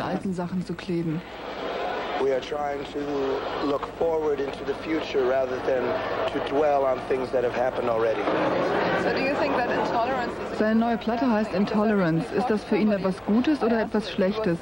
alten Sachen zu kleben. We are trying to look forward into the future rather than to dwell on things that have happened already. So do you think that intolerance is Seine neue Platte heißt Intolerance. Ist das für ihn etwas Gutes oder etwas Schlechtes?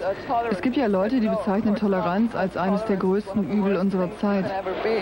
Es gibt ja Leute, die bezeichnen Toleranz als eines der größten Übel unserer Zeit. can ever be?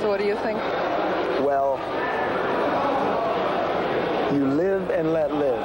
So what do you think? Well, you live and let live.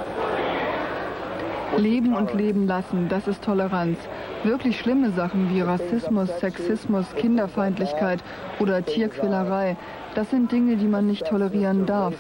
Leben und leben lassen, das ist Toleranz. Wirklich schlimme Sachen wie Rassismus, Sexismus, Kinderfeindlichkeit oder Tierquälerei, das sind Dinge, die man nicht tolerieren darf.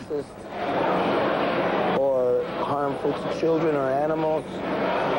Or harmful to children or animals.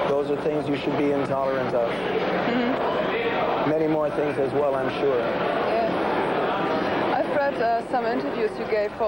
Those are things you should be intolerant of. Many more things as well, I'm sure.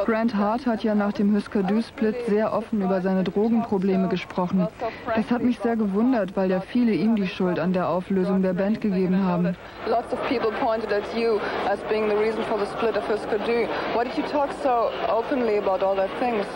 Grant Hart hat ja nach dem Husker Du-Split sehr offen über seine Drogenprobleme gesprochen. Das hat mich sehr gewundert, weil ja viele ihm die Schuld an der Auflösung der Band gegeben haben. Lots of people pointed at you as being the reason for the split of Husker Du. Why did you talk so openly about all that things?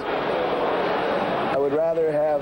I would rather have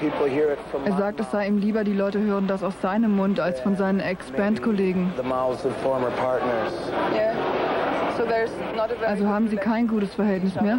people hear it from Er sagt, es sei ihm lieber, die Leute hören das aus seinem Mund als von seinen Ex-Bandkollegen. Yeah. Also haben Sie kein gutes Verhältnis mehr?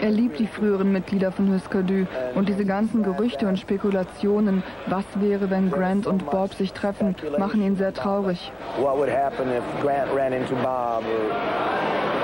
Er liebt die früheren Mitglieder von Husker Du und diese ganzen Gerüchte und Spekulationen, was wäre, wenn Grant und Bob sich treffen, machen ihn sehr traurig. What would happen if Grant ran into Bob? Or,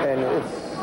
and it's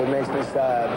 it makes me sad.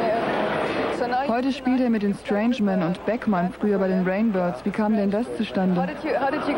Yeah. So now you, Heute spielt er mit den Strangemen und Beckmann, früher bei den Rainbirds. Wie kam denn das how zustande? did you how did you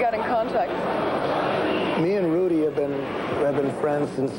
get in contact? Me and Rudy have been have been friends since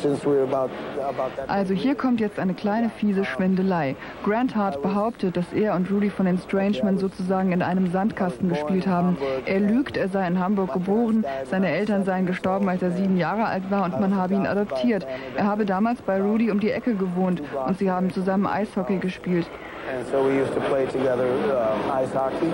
since we were about about that. Also hier kommt jetzt eine kleine fiese Schwindelei. Grant Hart behauptet, dass er und Rudy von den Strangemen sozusagen in einem Sandkasten gespielt haben. Er lügt, er sei in Hamburg geboren, seine Eltern seien gestorben, als er sieben Jahre alt war und man habe ihn adoptiert. Er habe damals bei Rudy um die Ecke gewohnt und sie haben zusammen Eishockey gespielt. And so we used to play together uh, ice hockey,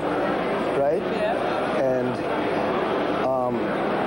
right? And um, then we moved to the United States.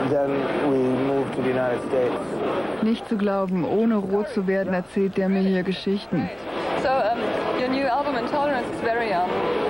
Nicht zu glauben, ohne rot zu werden, erzählt der mir hier Geschichten. So um, your new album Intolerance is very um,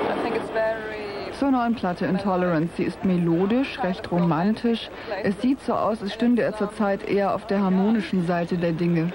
I think it's very Zur neuen Platte Intolerance. Sie ist melodisch, recht romantisch. Es sieht so aus, als stünde er zurzeit eher auf der harmonischen Seite der Dinge.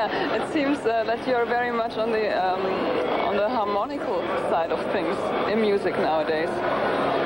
Yeah, it seems uh, that you're very much on the um, on the harmonical side of things in music nowadays.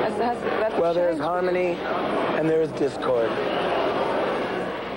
Has, has that Well, there's harmony and there's discord.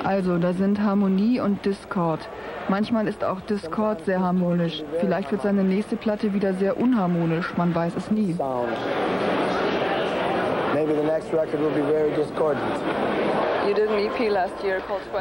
Also, da sind Harmonie und Discord. Manchmal ist auch Discord sehr harmonisch. Vielleicht wird seine nächste Platte wieder sehr unharmonisch, man weiß es nie. Sound.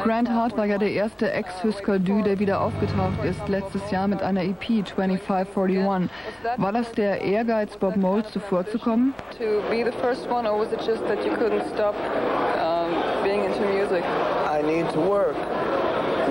Grant Hart war ja der erste Ex-Husker Du, der wieder aufgetaucht ist, letztes Jahr mit einer EP 2541. War das der Ehrgeiz, Bob Mould zuvorzukommen? To be the first one, or was it just that you couldn't stop um, being into music? I need to work.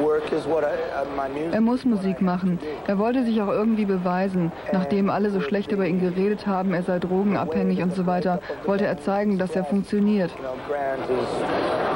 Work is what I, uh, my music. Er muss Musik machen. Er wollte sich auch irgendwie beweisen. Nachdem alle so schlecht über ihn geredet haben, er sei drogenabhängig und so weiter, wollte er zeigen, dass er funktioniert. You know, Grant is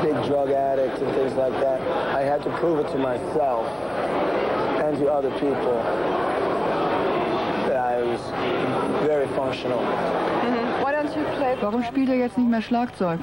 big drug addict and things like that. I had to prove it to myself and to other people that I was very functional. Why don't you play? Warum spielt er jetzt nicht mehr Schlagzeug?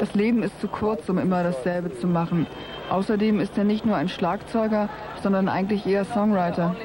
Das Leben ist zu kurz, um immer dasselbe zu machen. Außerdem ist er nicht nur ein Schlagzeuger, sondern eigentlich eher Songwriter.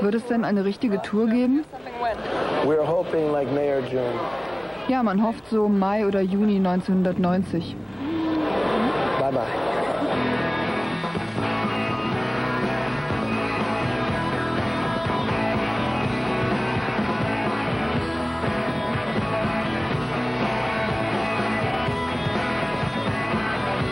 Wird es denn eine richtige Tour geben? something when? We're hoping like May or June. Ja, man hofft so Mai oder Juni 1990. Bye bye.